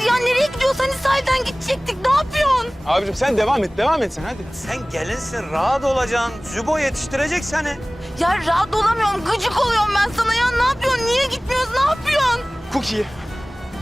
Hayır ya nereye gidiyoruz? Hani sahilden gidecektik. Ne yapıyorsun? Abicim sen devam et, devam et sen hadi. Sen gelinsin, rahat olacaksın. Zübo yetiştirecek seni. Ya rahat olamıyorum. Gıcık oluyorum ben sana ya. Ne yapıyorsun? Niye gitmiyoruz? Ne yapıyorsun? Cookie.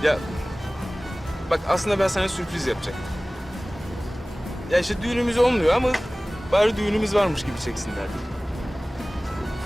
Ya bak aslında ben sana sürpriz yapacaktım. Ya işte düğünümüz olmuyor ama bari düğünümüz varmış gibi çeksinler diye.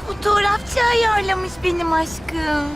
Fotoğrafçı ayarlamış benim aşkım.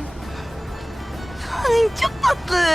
Ay, çok tatlı.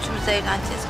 Üçümüz eğleneceğiz.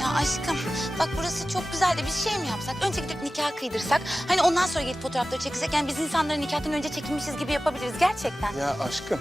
Ya aşkım bak burası çok güzel de bir şey mi yapsak? Önce gidip nikah kıydırsak. Hani ondan sonra gelip fotoğrafları çekilsek. Yani biz insanları nikahtan önce çekilmişiz gibi yapabiliriz gerçekten. Ya aşkım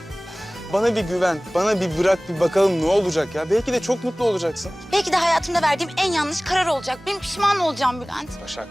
bana bir güven, bana bir bırak bir bakalım ne olacak ya. Belki de çok mutlu olacaksın. Belki de hayatımda verdiğim en yanlış karar olacak. Ben pişman olacağım Bülent. Başak.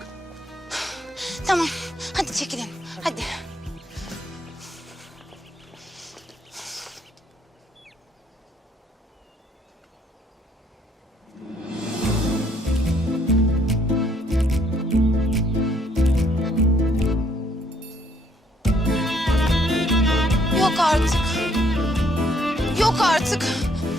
Tamam hadi çekilin hadi.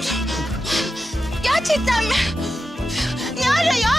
Tut. Gerçekten mi? Ne ara ya?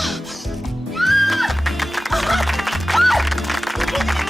Çok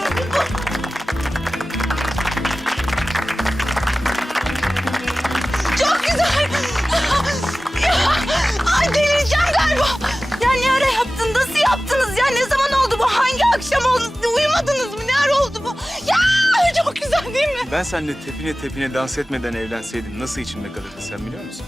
Ben seninle tepine tepine dans etmeden evlenseydim nasıl içimde kalırdı sen biliyor musun?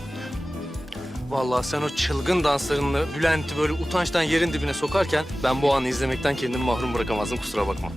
Vallahi sen o çılgın danslarınla Bülent'i böyle utançtan yerin dibine sokarken ben bu anı izlemekten kendimi mahrum bırakamazdım kusura bakma.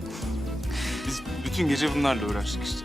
Biz bütün gece bunlarla uğraştık işte.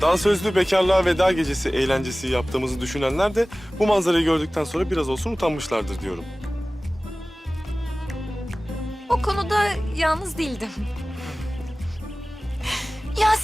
Dansözlü bekarlığa veda gecesi eğlencesi yaptığımızı düşünenler de bu manzarayı gördükten sonra biraz olsun utanmışlardır diyorum. O konuda yalnız değildim.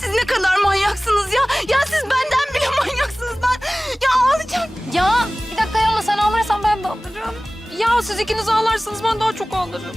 Siz ne kadar manyaksınız ya. Ya siz benden bile manyaksınız. Ben ya ağlayacağım. Ya bir dakika ya ama sen ağlarsan ben de ağlarım. Ya siz ikiniz ağlarsınız ben daha çok ağlarım.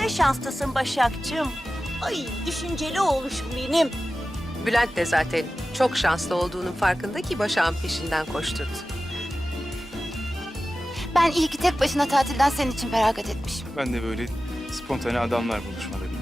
Ne şanslısın Başakçığım. Ay düşünceli oğluşum benim. Bülent de zaten çok şanslı olduğunun farkında ki Başak'ın peşinden koşturdu. Ben iyi ki tek başına tatilden senin için feragat etmişim. Ben de böyle spontane adamlar buluşmalarında.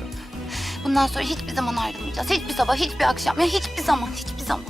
Bundan sonra hiçbir zaman ayrılmayacağız. Hiçbir sabah, hiçbir akşam. Ya hiçbir zaman, hiçbir zaman.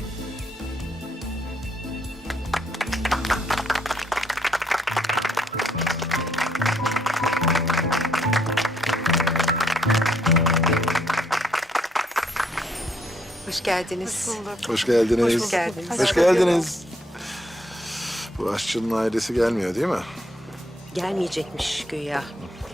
Hoş geldiniz. Hoş geldiniz. Hoş geldiniz. Hoş geldiniz. Bu aşçının ailesi gelmiyor değil mi? Gelmeyecekmiş güya.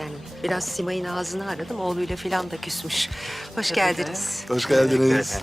Yani biraz Simay'ın ağzını aradım. Oğluyla falan da küsmüş. Hoş geldiniz. Hoş geldiniz.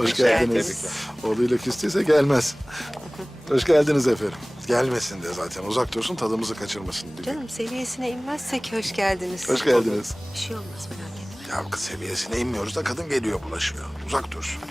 Hoş geldiniz. Oğluyla küstüyse gelmez. Hoş geldiniz efendim. Gelmesin de zaten. Uzak dursun tadımızı kaçırmasın diye. Canım seviyesine inmezsek hoş geldiniz. Hoş geldiniz. Bir şey olmaz merak etme. Ya kız seviyesine inmiyoruz da kadın geliyor bulaşıyor. Uzak dursun.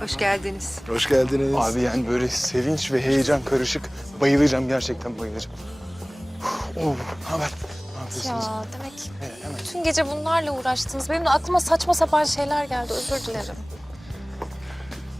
Hoş geldiniz. Hoş geldiniz. Abi yani böyle sevinç ve heyecan karışık. Bayılacağım gerçekten bayılacağım. Oh, ne haber? Ne yapıyorsunuz? Ya demek bütün gece bunlarla uğraştınız. Benim de aklıma saçma sapan şeyler geldi. Özür dilerim.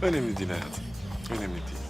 Önemli değil hayatım. Önemli değil.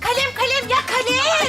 Kalem kalem ya kalem.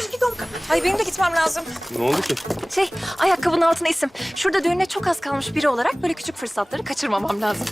Ay benim de gitmem lazım. Ne oldu ki? Şey, ayakkabının altına isim. Şurada düğüne çok az kalmış biri olarak böyle küçük fırsatları kaçırmamam lazım.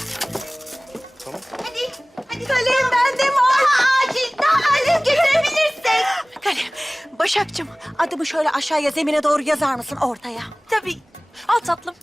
Kalem bende var. Acil daha getirebilirsek. Kalem, Başakçığım adımı şöyle aşağıya zemine doğru yazar mısın ortaya? Tabii. Al tatlım.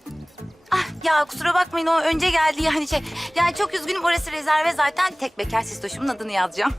Ah ya kusura bakmayın o önce geldi yani şey. Yani çok üzgünüm orası rezerve zaten. Tek bekar sistoşumun adını yazacağım.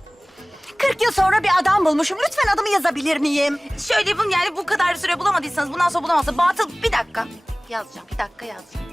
40 yıl sonra bir adam bulmuşum. Lütfen adımı yazabilir miyim? Şöyle yapın yani bu kadar süre bulamadıysanız bundan sonra bulamazsa batıl bir dakika. Yazacağım bir dakika yazacağım.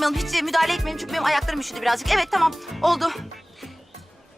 yapmayalım, hiç müdahale etmeyelim çünkü benim ayaklarım üşüdü birazcık. Evet tamam, oldu.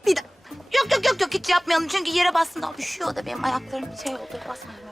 Bir dakika. Yok yok yok yok hiç yapmayalım çünkü yere bastığımda üşüyor da benim ayaklarım şey oldu, basmayalım.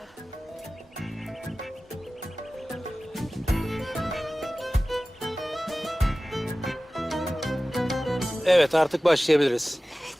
Evet artık başlayabiliriz. Evet.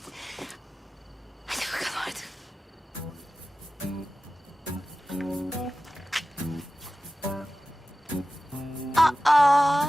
Hadi bakalım artık. Aa,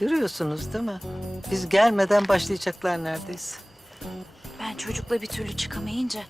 Görüyorsunuz değil mi? Biz gelmeden başlayacaklar neredeyse. Ben çocukla bir türlü çıkamayınca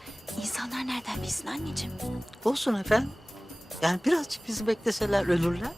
insanlar nereden bilsin anneciğim? Olsun efendim. Yani birazcık bizi bekleseler ölürler.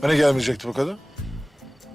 Hani gelmeyecekti bu kadın?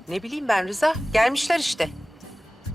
Ne bileyim ben Rıza. Gelmişler işte.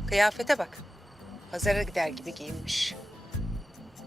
Kıyafete bak. Pazara gider gibi giyinmiş.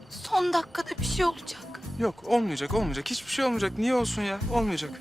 Son dakikada bir şey olacak. Yok olmayacak olmayacak. Hiçbir şey olmayacak. Niye olsun ya? Olmayacak.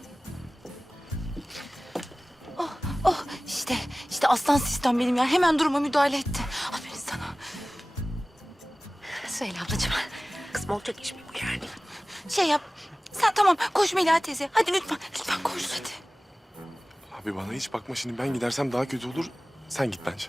Aslan sistem benim ya. Hemen duruma müdahale etti. Aferin sana. Söyle ablacığım. Kızım olacak iş mi bu yani? Şey yap. Sen tamam koş Mela teyze. Hadi lütfen lütfen koş hadi. Abi bana hiç bakma şimdi ben gidersem daha kötü olur. Sen git bence.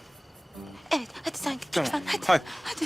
Evet hadi sen git Tamam, lütfen hadi. hadi. Hadi.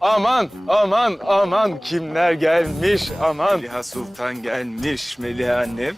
Aman aman aman kimler gelmiş aman. Meliha Sultan gelmiş Meliha annem.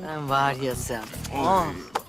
Sen var ya sen. Ah,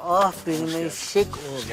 ah benim eşek oğlum.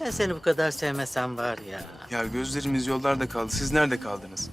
Ben seni bu kadar sevmesem var ya. Ya gözlerimiz yollarda kaldı. Siz nerede kaldınız?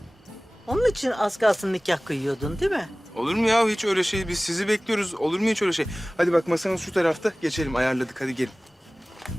Onun için az kalsın nikah kıyıyordun değil mi? Olur mu ya hiç öyle şey? Biz sizi bekliyoruz. Olur mu hiç öyle şey? Hadi bak masanın şu tarafta. Geçelim ayarladık. Hadi gelin.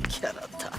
Kerata.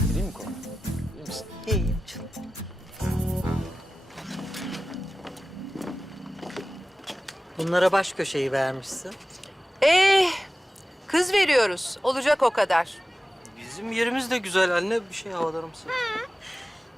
Değil mi konu? İyiyim canım. Bunlara baş köşeyi vermişsin. Ee, kız veriyoruz. Olacak o kadar. Bizim yerimiz de güzel anne. Bir şey havalarımsı.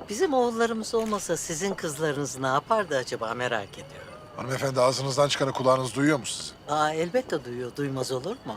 Bizim oğullarımız olmasa sizin kızlarınız ne yapardı acaba merak ediyorum. Hanımefendi ağzınızdan çıkanı kulağınız duyuyor mu sizi? Aa, elbette duyuyor, duymaz olur mu?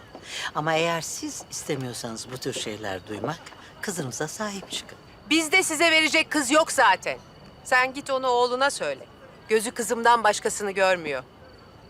Ama eğer siz istemiyorsanız bu tür şeyler duymak, kızınıza sahip çıkın. Bizde size verecek kız yok zaten. Sen git onu oğluna söyle. Gözü kızımdan başkasını görmüyor.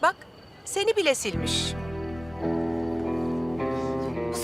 Bak, seni bile silmiş.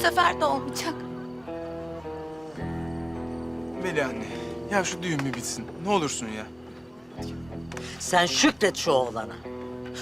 Sefer de olmayacak. Meliha anne. Ya şu düğün bir bitsin. Ne olursun ya. Sen şükret şu oğlana.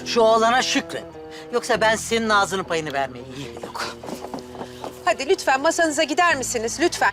Şu oğlana şükret. Yoksa ben senin ağzının payını vermeyi iyi bilirim. Hadi lütfen masanıza gider misiniz? Lütfen.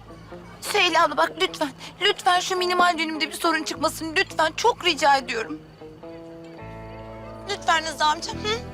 Söyle abla bak lütfen. Lütfen şu minimal düğünümde bir sorun çıkmasın. Lütfen çok rica ediyorum. Lütfen Rıza amca. Hı?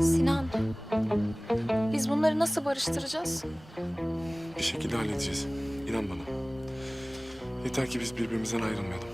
Sinan, biz bunları nasıl barıştıracağız? Bir şekilde halledeceğiz. İnan bana. Yeter ki biz birbirimizden ayrılmayalım.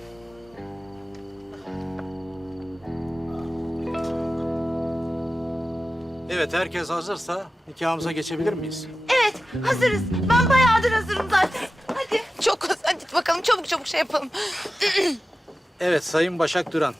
Evet herkes hazırsa nikahımıza geçebilir miyiz? Evet hazırız. Ben bayağıdır hazırım zaten. Hadi. Çok hadi bakalım çabuk çabuk şey yapalım. Evet Sayın Başak Duran.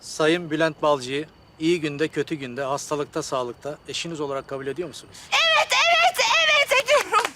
Sayın Bülent Balcı'yı iyi günde kötü günde hastalıkta sağlıkta eşiniz olarak kabul ediyor musunuz? Evet evet evet ediyorum.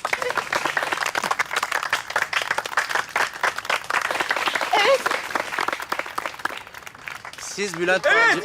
Siz Bülent Balcı...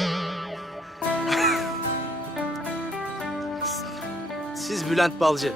Siz Bülent Balcı.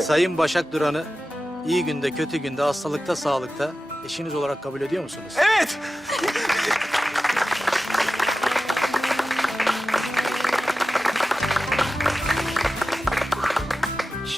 Sayın Başak Duran'ı iyi günde kötü günde hastalıkta sağlıkta eşiniz olarak kabul ediyor musunuz? Evet.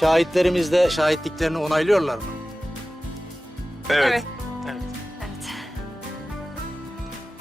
Şahitlerimiz de şahitliklerini onaylıyorlar mı? Evet.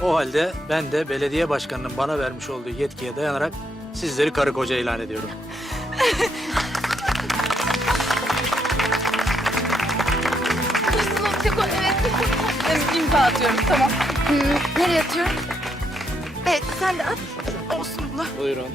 O halde ben de belediye başkanının bana vermiş olduğu yetkiye dayanarak sizleri karı koca ilan ediyorum. Evet. Ben imza atıyorum tamam. Hmm, nereye atıyorum? Evet sen de at. Olsun bu. Buyurun.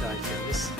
Şahitlerimiz.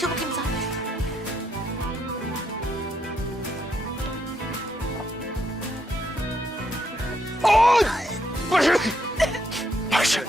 Çabuk imza.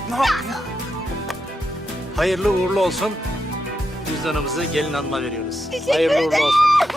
Ne yapıyorsun? Hayırlı uğurlu olsun. Cüzdanımızı gelin hanıma veriyoruz. Hayırlı uğurlu olsun.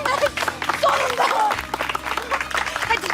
Hadi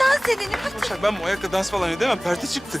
dans edelim hadi. Başak ben bu ayakla dans falan edemem. Perte çıktı.